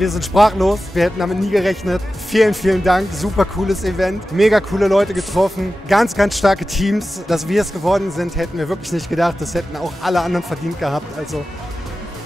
wir sind sprachlos. Wir hätten damit nie gerechnet. Vielen, vielen Dank. Super cooles Event. Mega coole Leute getroffen. Ganz, ganz starke Teams. Dass wir es geworden sind, hätten wir wirklich nicht gedacht. Das hätten auch alle anderen verdient gehabt. Also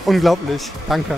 unglaublich. Danke.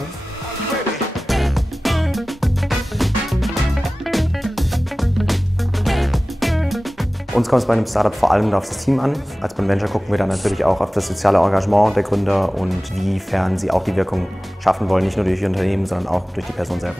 Uns kommt es bei einem Startup vor allem auf das Team an. Als beim Venture gucken wir dann natürlich auch auf das soziale Engagement der Gründer und wiefern sie auch die Wirkung schaffen wollen, nicht nur durch ihr Unternehmen, sondern auch durch die Person selber.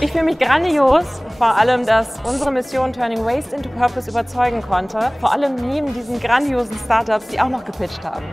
Ich fühle mich grandios, vor allem, dass unsere Mission Turning Waste into Purpose überzeugen konnte. Vor allem neben diesen grandiosen Startups, die auch noch gepitcht haben.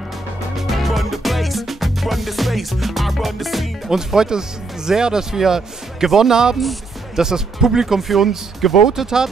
Uns freut es sehr, dass wir gewonnen haben dass das Publikum für uns gewotet hat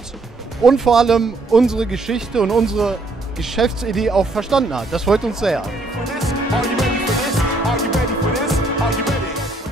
und vor allem unsere Geschichte und unsere Geschäftsidee auch verstanden hat. Das freut uns sehr.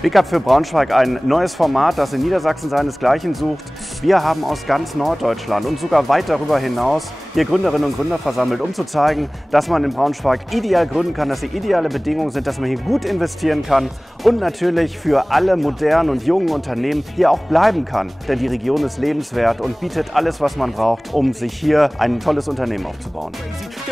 Big Up für Braunschweig, ein neues Format, das in Niedersachsen seinesgleichen sucht. Wir haben aus ganz Norddeutschland und sogar weit darüber hinaus hier Gründerinnen und Gründer versammelt, um zu zeigen, dass man in Braunschweig ideal gründen kann, dass hier ideale Bedingungen sind, dass man hier gut investieren kann und natürlich für alle modernen und jungen Unternehmen hier auch bleiben kann. Denn die Region ist lebenswert und bietet alles, was man braucht, um sich hier ein tolles Unternehmen aufzubauen.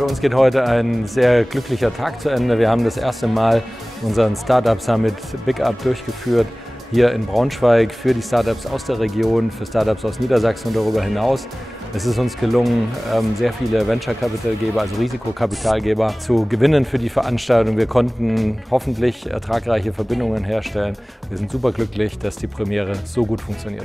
Für uns geht heute ein sehr glücklicher Tag zu Ende. Wir haben das erste Mal unseren Startup Summit Big Up durchgeführt hier in Braunschweig für die Startups aus der Region, für Startups aus Niedersachsen und darüber hinaus. Es ist uns gelungen, ähm, sehr viele Venture Capitalgeber, also Risikokapitalgeber, zu gewinnen für die Veranstaltung. Wir konnten hoffentlich ertragreiche Verbindungen herstellen. Wir sind super glücklich, dass die Premiere so gut funktioniert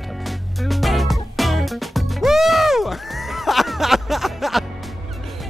hat.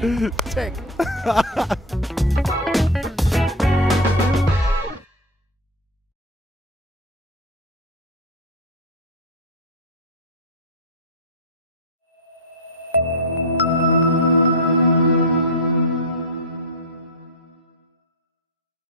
Check.